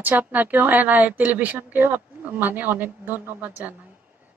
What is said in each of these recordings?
আচ্ছা আপনাকেও এনআই টেলিভিশনকেও মানে অনেক ধন্যবাদ জানাই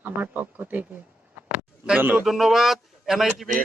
আমার পক্ষ থেকে। ধন্যবাদ। এনআইটিভি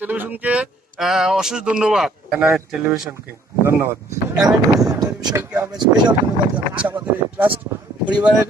টেলিভিশনকে আহ, অশেষ ধন্যবাদ। এনআই টেলিভিশনকে ধন্যবাদ। এনআইটি টেলিভিশনকে আমরা স্পেশাল ধন্যবাদ জানাচ্ছি আমাদের এই ট্রাস্ট পরিবারের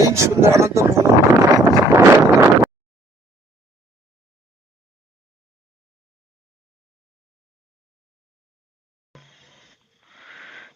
এই সুন্দর আনন্দ ভ্রমণ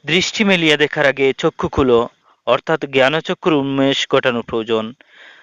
দৃষ্টি মেলিয়ে দেখার আগে চক্ষু খুলো, অর্থাৎ জ্ঞানচক্ষুর উন্মেষ ঘটানো প্রয়োজন।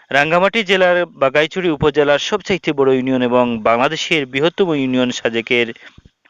রাঙ্গামাটি জেলার বাগাইচুড়ি উপজেলার সবচাইতে বড় ইউনিয়ন এবং বাংলাদেশের বৃহত্তম ইউনিয়ন সাজেকের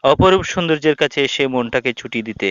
অপরূপ সৌন্দর্যের কাছে এসে মনটাকে ছুটি দিতে।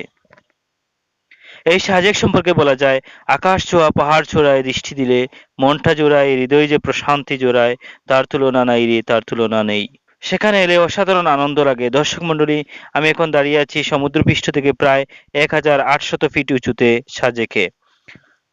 এই সাজেক সম্পর্কে বলা যায়, আকাশ ছোঁয়া, পাহাড় ছোড়ায় দৃষ্টি দিলে, মনটা জোড়ায়, হৃদয় যে প্রশান্তি জোড়ায়, তার তুলনা নাই রে, তার তুলনা নেই। সেখানে এলে অসাধারণ আনন্দ লাগে। দর্শক মন্ডলী আমি এখন দাঁড়িয়ে আছি সমুদ্রপৃষ্ঠ থেকে প্রায় এক হাজার আটশত ফিট উঁচুতে সাজেকে।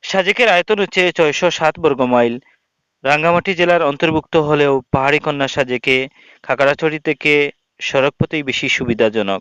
সাজেকের আয়তন হচ্ছে ছয়শো সাত বর্গ মাইল। রাঙ্গামাটি জেলার অন্তর্ভুক্ত হলেও পাহাড়ি কন্যা সাজেকে খাগড়াছড়ি থেকে সড়ক পথেই বেশি সুবিধাজনক।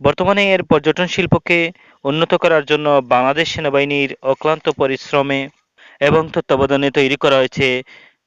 বর্তমানে এর পর্যটন শিল্পকে উন্নত করার জন্য বাংলাদেশ সেনাবাহিনীর অক্লান্ত পরিশ্রমে এবং তত্ত্বাবধানে তৈরি করা হয়েছে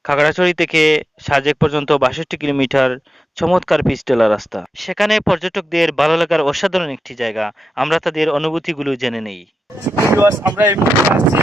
খাগড়াছড়ি থেকে সাজেক পর্যন্ত বাষট্টি কিলোমিটার চমৎকার পিচডেলা রাস্তা। সেখানে পর্যটকদের ভালো লাগার অসাধারণ একটি জায়গা। আমরা তাদের অনুভূতিগুলো জেনে নেই। ভিউয়ার্স আমরা এই মুহূর্তে আসছি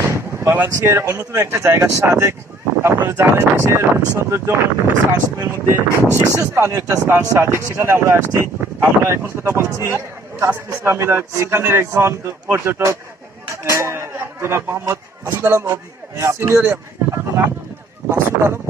বাংলাদেশের অন্যতম একটা জায়গা সাজেক। আপনারা জানেন দেশের সৌন্দর্য স্থানসমূহের মধ্যে শীর্ষস্থানীয় একটা স্থান সাজেক। সেখানে আমরা আসছি। আমরা এখন কথা বলছি ট্রাস্ট ইসলামীরা এখানের একজন পর্যটক আহ, জনাব মোহাম্মদ মাসুদ আলম অভি সিনিয়র আপনার নাম? মাসুদ আলম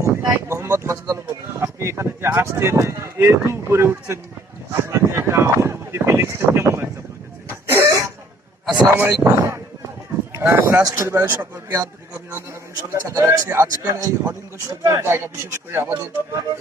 মোহাম্মদ মাসুদ আলম আপনি এখানে যে আসছেন এদু করে উঠছেন আপনার যে একটা অনুভূতি ফিলিংসটা কেমন লাগছে আপনার কাছে? আসসালামু আলাইকুম। ট্রাস্ট পরিবারের সকলকে আন্তরিক অভিনন্দন এবং শুভেচ্ছা জানাচ্ছি। আজকের এই অলিন্দ সুন্দর জায়গা বিশেষ করে আমাদের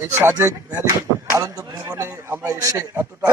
এই সাজেক ভ্যালি আনন্দ ভ্রমণে আমরা এসে এতটা।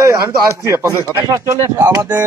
আমাদের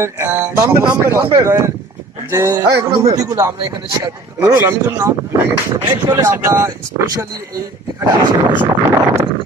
যে হ্যাঁ, অনুভূতিগুলো আমরা এখানে শেয়ার করতে পারছি। এই জন্য আমরা স্পেশালি এই এখানে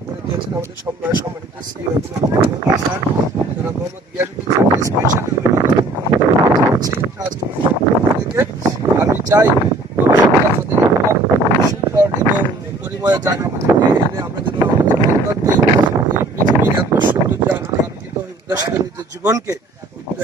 করে দিয়েছেন আমাদের সম্মান সম্মানিত সিইও স্যার যারা মোহাম্মদ গিয়াসুদ্দিন স্যারকে স্পেশালি থেকে আমি চাই ভবিষ্যতে আমাদের এরকম সুন্দর এবং পরিময় এনে আমরা যেন আমাদের এই পৃথিবীর এত সৌন্দর্য আমরা আলোকিত হয়ে উদ্দেশ্য নিজের জীবনকে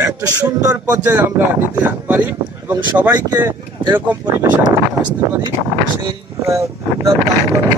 একটা সুন্দর পর্যায়ে আমরা নিতে পারি এবং সবাইকে এরকম পরিবেশে আসতে পারি। সেই আহ, উদ্যোগ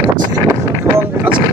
করছি এবং আজকে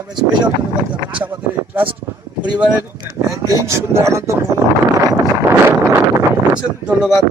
আমরা স্পেশাল ধন্যবাদ জানাচ্ছি আমাদের এই ট্রাস্ট পরিবারের এই সুন্দর আনন্দ ভ্রমণ ধন্যবাদ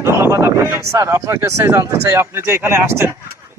ধন্যবাদ স্যার আপনার কাছে জানতে চাই আপনি যে এখানে আসছেন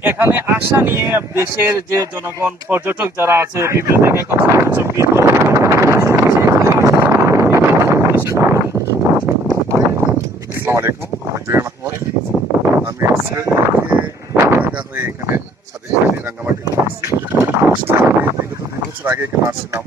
এখানে আসা নিয়ে দেশের যে জনগণ, পর্যটক যারা আছে, বিভিন্ন জায়গায় আমি এখানে রাঙ্গামাটি দুই বছর আগে এখানে আসছিলাম।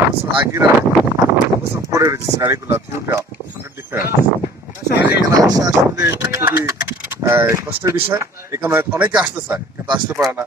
বছর আগের বছর পরের যে সিনারিগুলো ভিউটা অনেক ডিফারেন্ট এখানে আসা আসলে খুবই কষ্টের বিষয়। এখানে অনেকে আসতে চায় কিন্তু আসতে পারে না।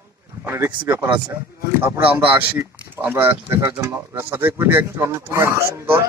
অনেক রিক্সি ব্যাপার আছে। তারপরে আমরা আসি আমরা দেখার জন্য। সাদেক ভ্যালি একটি অন্যতম একটা সুন্দর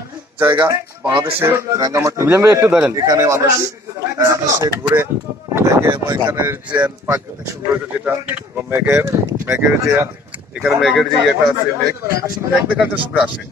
জায়গা বাংলাদেশের রাঙ্গামাটি। এখানে মানুষ আসে ঘুরে দেখে এবং এখানের যে প্রাকৃতিক সৌন্দর্য যেটা এবং মেঘের মেঘের যে এখানে মেঘের যে ইয়েটা আছে মেঘ। আসলে মেঘ দেখার জন্য সবাই আসে।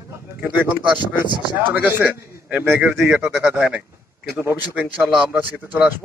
কিন্তু এখন তো আসলে শীত চলে গেছে এই মেঘের যে ইয়েটা দেখা যায় নাই। কিন্তু ভবিষ্যতে ইনশাল্লাহ আমরা শীতে চলে আসব।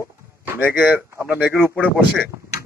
মেঘের আমরা মেঘের উপরে বসে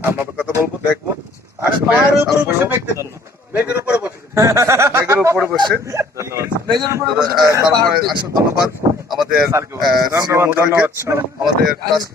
আমরা কথা বলব দেখব। আসলে মেঘের উপরে বসে। মেঘের উপরে বসে। আসলে ধন্যবাদ আমাদের ধন্যবাদ। আমাদের ট্রাস্ট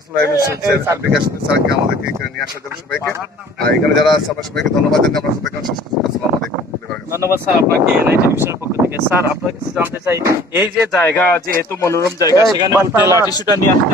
স্যারকে আমাদেরকে এখানে নিয়ে আসার জন্য সবাইকে। এখানে যারা আছে আমরা সবাইকে ধন্যবাদ আমরা সবাইকে আসসালামু আলাইকুম। ধন্যবাদ স্যার আপনাকে পক্ষ থেকে। স্যার আপনার কাছে জানতে চাই এই যে জায়গা যে এত মনোরম জায়গা সেখানে উঠতে লাঠি শুটা নিয়ে আসতে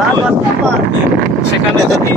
সেখানে যদি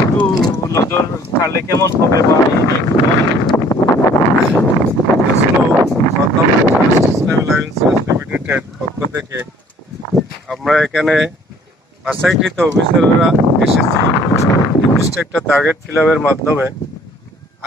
একটু নজর কাড়লে কেমন হবে বা লিমিটেডের পক্ষ থেকে। আমরা এখানে বাছাইকৃত অফিসাররা এসেছি। নির্দিষ্ট একটা টার্গেট ফিল আপের মাধ্যমে।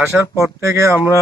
আসার পর থেকে আমরা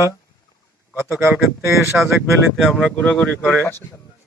গতকালকের থেকে সাজেক ভ্যালিতে আমরা ঘোরাঘুরি করে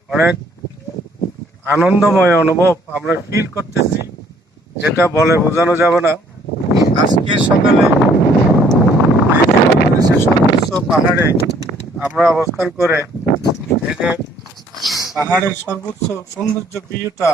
অনেক আনন্দময় অনুভব আমরা ফিল করতেছি, যেটা বলে বোঝানো যাবে না। আজকে সকালে সর্বোচ্চ পাহাড়ে আমরা অবস্থান করে, এই যে পাহাড়ের সর্বোচ্চ সৌন্দর্য ভিউটা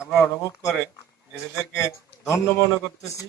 আমরা অনুভব করে, নিজেদেরকে ধন্য মনে করতেছি।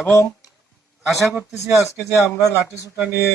এবং আশা করতেছি আজকে যে আমরা লাঠিসোঁটা নিয়ে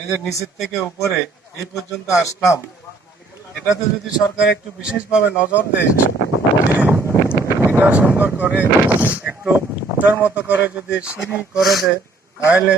এই যে নিচের থেকে উপরে এই পর্যন্ত আসলাম এটাতে যদি সরকার একটু বিশেষভাবে নজর দেয় এটা সুন্দর করে একটু উঠার মতো করে যদি সিঁড়ি করে দেয় তাহলে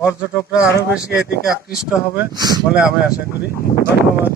পর্যটকরা আরও বেশি এদিকে আকৃষ্ট হবে বলে আমি আশা করি। ধন্যবাদ।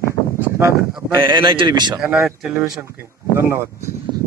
আপনার আপনার এনআই টেলিভিশন। এনআই টেলিভিশনকে। ধন্যবাদ।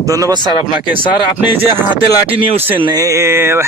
ধন্যবাদ স্যার আপনাকে। স্যার আপনি যে হাতে লাঠি নিয়ে উঠছেন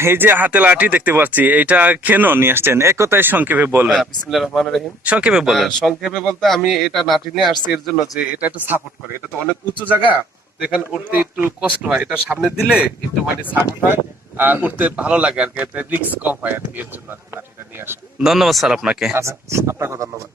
এই যে হাতে লাঠি দেখতে পাচ্ছি এটা কেন নিয়ে আসছেন? এক কথায় সংক্ষেপে বলবেন। হ্যাঁ, বিসমিল্লাহ রহমান রহিম। সংক্ষেপে বলেন সংক্ষেপে বলতে আমি এটা লাঠি নিয়ে আসছি এর জন্য যে এটা একটু সাপোর্ট করে। এটা তো অনেক উঁচু জায়গা এখানে উঠতে একটু কষ্ট হয়। এটা সামনে দিলে একটু মানে সাপোর্ট হয় আর উঠতে ভালো লাগে আর কি। এতে রিক্স কম হয় আর কি এর জন্য লাঠিটা নিয়ে আসা। ধন্যবাদ স্যার আপনাকে। আচ্ছা আপনাকে ধন্যবাদ।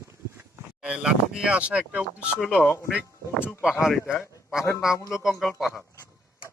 লাঠি নিয়ে আসা একটা উদ্দেশ্য হলো অনেক উঁচু পাহাড় এটা। পাহাড়ের নাম হলো কঙ্কাল পাহাড়।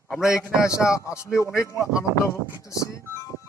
আমরা এখানে আসা আসলে অনেক আনন্দ করতেছি।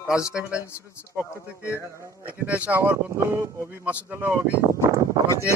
রাজস্থান ইন্স্যুরেন্সের পক্ষ থেকে এখানে এসে আমার বন্ধু অভি মাসুদ আল্লাহ অভি আমাকে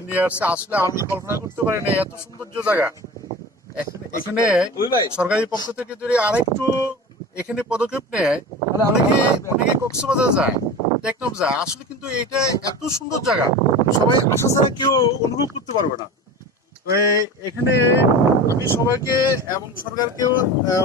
নিয়ে আসছে। আসলে আমি কল্পনা করতে পারি না এত সৌন্দর্য জায়গা। এখানে- সরকারি পক্ষ থেকে যদি আরেকটু এখানে পদক্ষেপ নেয় অনেকে অনেকে কক্সবাজার যায় টেকনফ যায়। আসলে কিন্তু এটা এত সুন্দর জায়গা সবাই আসা ছাড়া কেউ অনুভব করতে পারবে না। এখানে আমি সবাইকে এবং সরকারকেও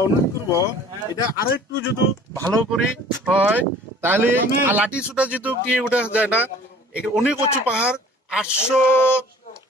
অনুরোধ করব, এটা আরও একটু যদি ভালো করে হয়, তাহলে লাঠি সুটা যেহেতু কি ওঠা যায় না, এখানে অনেক উঁচু পাহাড়, আটশো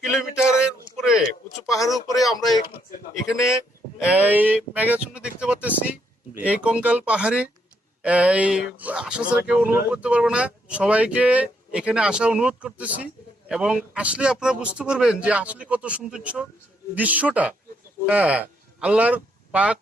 কিলোমিটারের উপরে, উঁচু পাহাড়ের উপরে আমরা এখানে, এই মেঘাচ্ছন্ন দেখতে পাচ্ছি এই কঙ্কাল পাহাড়ে, এই আশা কেউ অনুভব করতে পারবে না, সবাইকে এখানে আসা অনুরোধ করতেছি। এবং আসলে আপনারা বুঝতে পারবেন যে আসলে কত সৌন্দর্য দৃশ্যটা। হ্যাঁ আল্লাহর পাক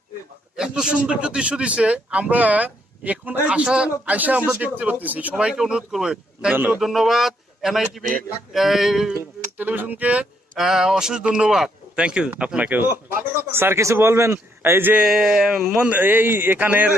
এত সৌন্দর্য দৃশ্য দিছে আমরা এখন আশা আশা আমরা দেখতে পাচ্ছি সবাইকে অনুরোধ করব। থ্যাংক ইউ ধন্যবাদ। এনআইটিভি টেলিভিশনকে অশেষ ধন্যবাদ। থ্যাংক ইউ আপনাকেও। স্যার, কিছু বলবেন? এই যে, মন, এই এখানের,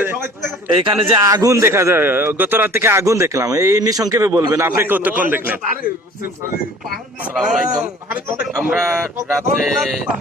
এখানে যে আগুন দেখা যায়, গত রাত থেকে আগুন দেখলাম। এই নিয়ে সংক্ষেপে বলবেন, আপনি কতক্ষণ দেখলেন? আমরা রাত্রে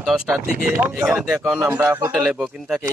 দশটার দিকে এখানে দেখুন, আমরা হোটেলে বুকিং থাকি।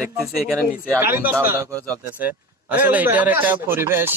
দেখতেছি এখানে নিচে আগুন দাও দাও করে জ্বলতেছে। আসলে এটার একটা পরিবেশ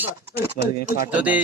যদি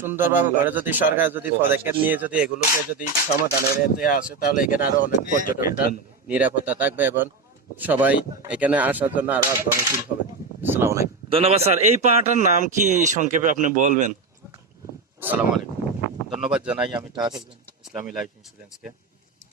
সুন্দরভাবে করে যদি সরকার যদি পদক্ষেপ নিয়ে যদি এগুলোকে যদি সমাধানের আসে তাহলে এখানে আরও অনেক পর্যটকরা নিরাপত্তা থাকবে এবং সবাই এখানে আসার জন্য আরও আগ্রহশীল হবে। আসসালামু আলাইকুম। ধন্যবাদ স্যার। এই পাহাড়টার নাম কি সংক্ষেপে আপনি বলবেন? আসসালামু আলাইকুম। ধন্যবাদ জানাই আমি টাস ইসলামী লাইফ ইন্স্যুরেন্সকে।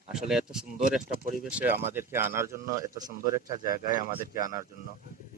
আসলে এত সুন্দর একটা পরিবেশে আমাদেরকে আনার জন্য, এত সুন্দর একটা জায়গায় আমাদেরকে আনার জন্য।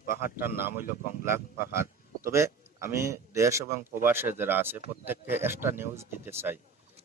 পাহাড়টার নাম হইল কংলাক পাহাড়। তবে আমি দেশ এবং প্রবাসে যারা আছে, প্রত্যেককে একটা নিউজ দিতে চাই।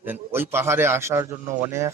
দেন ওই পাহাড়ে আসার জন্য অনেক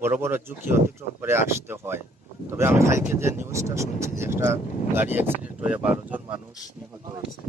বড় বড় ঝুঁকি অতিক্রম করে আসতে হয়। তবে আমি কালকে যে নিউজটা শুনছি যে একটা গাড়ি অ্যাক্সিডেন্ট হয়ে বারো জন মানুষ নিহত হয়েছে।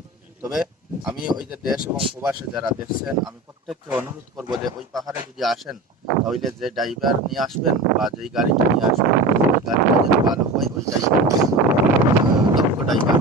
তবে আমি ওই যে দেশ এবং প্রবাসে যারা দেখছেন, আমি প্রত্যেককে অনুরোধ করব যে ওই পাহাড়ে যদি আসেন, তাহলে যে ড্রাইভার নিয়ে আসবেন বা যেই গাড়িটা নিয়ে আসবেন ওই গাড়িটা যেন ভালো হয় ওই ড্রাইভার দক্ষ ড্রাইভার।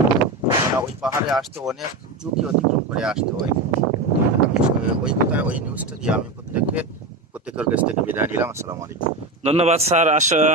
কেননা ওই পাহাড়ে আসতে অনেক ঝুঁকি অতিক্রম করে আসতে হয়। আমি ওই কথা ওই নিউজটা দিয়ে আমি প্রত্যেককে প্রত্যেকের কাছ থেকে বিদায় নিলাম আসসালামু আলাইকুম। ধন্যবাদ স্যার।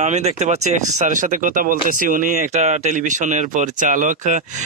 আমি দেখতে পাচ্ছি স্যারের সাথে কথা বলতেছি। উনি একটা টেলিভিশনের পরিচালক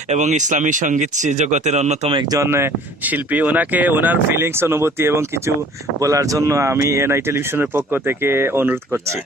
এবং ইসলামী সংগীত জগতের অন্যতম একজন শিল্পী। ওনাকে ওনার ফিলিংস অনুভূতি এবং কিছু বলার জন্য আমি এনআই টেলিভিশনের পক্ষ থেকে অনুরোধ করছি।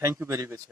Thank you very much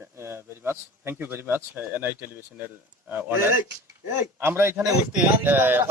very much thank you very much NI টেলিভিশনের অনার আমরা এখানে উঠতে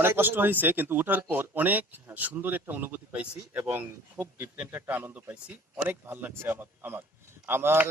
অনেক কষ্ট হয়েছে কিন্তু উঠার পর অনেক সুন্দর একটা অনুভূতি পাইছি এবং খুব ডিফারেন্ট একটা আনন্দ পাইছি। অনেক ভালো লাগছে আমার আমার। আমার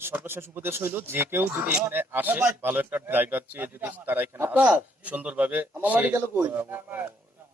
সর্বশেষ উপদেশ হইল যে কেউ যদি এখানে আসে ভালো একটা ড্রাইভার চেয়ে যদি তারা এখানে আসে সুন্দরভাবে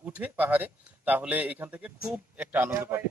উঠে পাহাড়ে তাহলে এখান থেকে খুব একটা আনন্দ পাবে।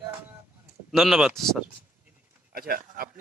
ধন্যবাদ স্যার। আচ্ছা আপনি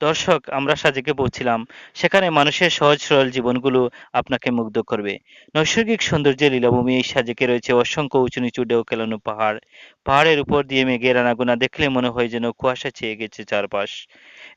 দর্শক, আমরা সাজেকে পৌঁছিলাম। সেখানে মানুষের সহজ সরল জীবনগুলো আপনাকে মুগ্ধ করবে। নৈসর্গিক সৌন্দর্যের লীলাভূমি এই সাজেকে রয়েছে অসংখ্য উঁচু নিচু ঢেউ খেলানো পাহাড়। পাহাড়ের উপর দিয়ে মেঘের আনাগোনা দেখলে মনে হয় যেন কুয়াশা ছেয়ে গেছে চারপাশ।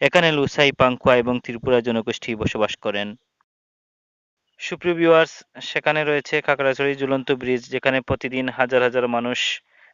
এখানে লুসাই পাংকুয়া এবং ত্রিপুরা জনগোষ্ঠী বসবাস করেন। সুপ্রিয় ভিউয়ার্স সেখানে রয়েছে খাগড়াছড়ি ঝুলন্ত ব্রিজ যেখানে প্রতিদিন হাজার হাজার মানুষ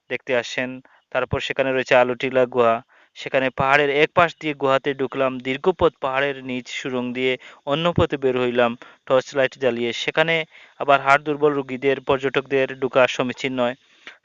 দেখতে আসেন। তারপর সেখানে রয়েছে আলুটিলা গুহা। সেখানে পাহাড়ের এক পাশ দিয়ে গুহাতে ঢুকলাম দীর্ঘ পথ পাহাড়ের নিচ সুড়ঙ্গ দিয়ে অন্য পথে বের হইলাম টর্চ লাইট জ্বালিয়ে। সেখানে আবার হাড় দুর্বল রোগীদের পর্যটকদের ঢুকা সমীচীন নয়।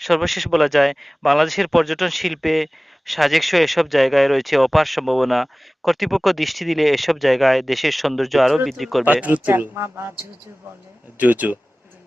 সর্বশেষ বলা যায় বাংলাদেশের পর্যটন শিল্পে সাজেকসহ এসব জায়গায় রয়েছে অপার সম্ভাবনা। কর্তৃপক্ষ দৃষ্টি দিলে এসব জায়গায় দেশের সৌন্দর্য আরও বৃদ্ধি করবে। জুজু।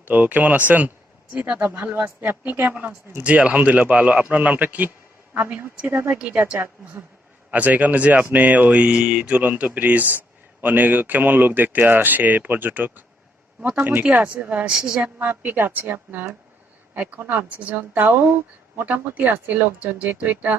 তো কেমন আছেন? জি দাদা ভালো আছি। আপনি কেমন আছেন? জি আলহামদুলিল্লাহ ভালো। আপনার নামটা কি? আমি হচ্ছি দাদা গিটা চাকমা আচ্ছা এখানে যে আপনি ওই ঝুলন্ত ব্রিজ অনেক কেমন লোক দেখতে আসে পর্যটক? মোটামুটি আছে সিজন মাফিক আছে আপনার। এখন আনসিজন তাও মোটামুটি আছে লোকজন যেহেতু এটা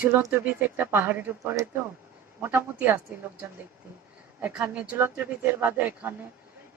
ঝুলন্ত ব্রিজ একটা পাহাড়ের উপরে তো মোটামুটি আছে লোকজন দেখতে। এখানে ঝুলন্ত ব্রিজের বাদে এখানে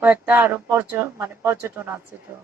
কয়েকটা আরও পর্য মানে পর্যটন আছে তো।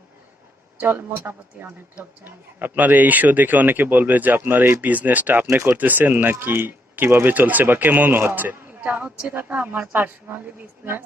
চল মোটামুটি অনেক লোকজন আপনার এই শো দেখে অনেকে বলবে যে আপনার এই বিজনেসটা আপনি করতেছেন নাকি কীভাবে চলছে বা কেমন হচ্ছে? এটা হচ্ছে দাদা আমার পার্সোনালি বিজনেস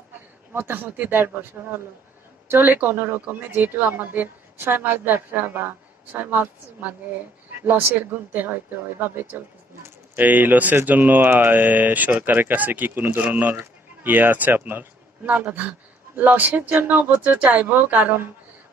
মোটামুটি দেড় বছর হলো। চলে কোনো রকমে যেহেতু আমাদের ছয় মাস ব্যবসা বা ছয় মাস মানে লসের গুনতে হয়তো এভাবে চলতেছে। এই লসের জন্য সরকারের কাছে কি কোনো ধরনের ইয়ে আছে আপনার? না দাদা লসের জন্য অবশ্য চাইব কারণ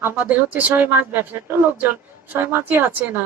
আমাদের হচ্ছে ছয় মাস ব্যবসাটা লোকজন ছয় মাসই আছে না।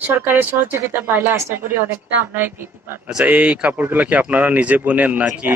সরকারের সহযোগিতা পাইলে আশা করি অনেকটা আমরা এগিয়ে পারব। আচ্ছা এই কাপড়গুলো কি আপনারা নিজে বোনেন নাকি?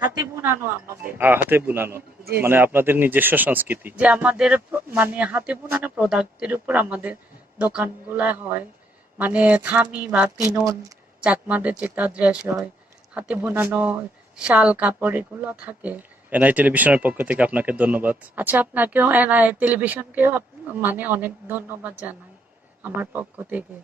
হাতে বোনানো আমাদের। হাতে বুনানো। মানে আপনাদের নিজস্ব সংস্কৃতি। যে আমাদের মানে হাতে বোনানো প্রোডাক্টের উপর আমাদের দোকানগুলা হয়। মানে থামি বা পিনন চাকমাদের যেটা ড্রেস হয় হাতে বোনানো শাল কাপড় এগুলো থাকে। এনআই টেলিভিশনের পক্ষ থেকে আপনাকে ধন্যবাদ। আচ্ছা আপনাকেও এনআই টেলিভিশনকেও মানে অনেক ধন্যবাদ জানাই আমার পক্ষ থেকে।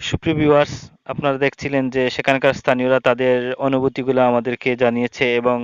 সুপ্রিয় ভিউয়ার্স আপনারা দেখছিলেন যে সেখানকার স্থানীয়রা তাদের অনুভূতিগুলো আমাদেরকে জানিয়েছে এবং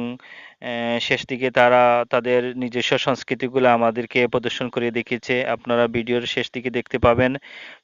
শেষ দিকে তারা তাদের নিজস্ব সংস্কৃতিগুলো আমাদেরকে প্রদর্শন করে দেখিয়েছে। আপনারা ভিডিওর শেষ দিকে দেখতে পাবেন।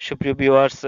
সুপ্রিয় ভিউয়ার্স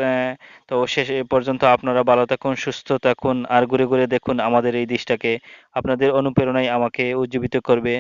তো শেষ পর্যন্ত আপনারা ভালো থাকুন, সুস্থ থাকুন, আর ঘুরে ঘুরে দেখুন আমাদের এই দেশটাকে। আপনাদের অনুপ্রেরণাই আমাকে উজ্জীবিত করবে।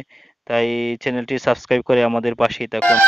তাই চ্যানেলটি সাবস্ক্রাইব করে আমাদের পাশেই থাকুন।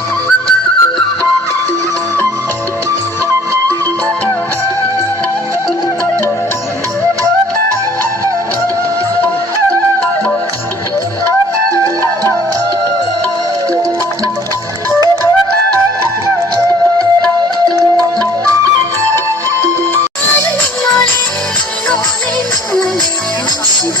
Don't put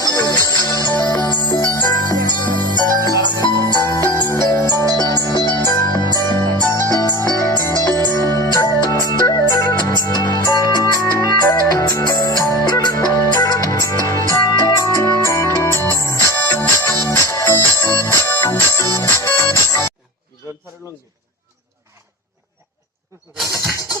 it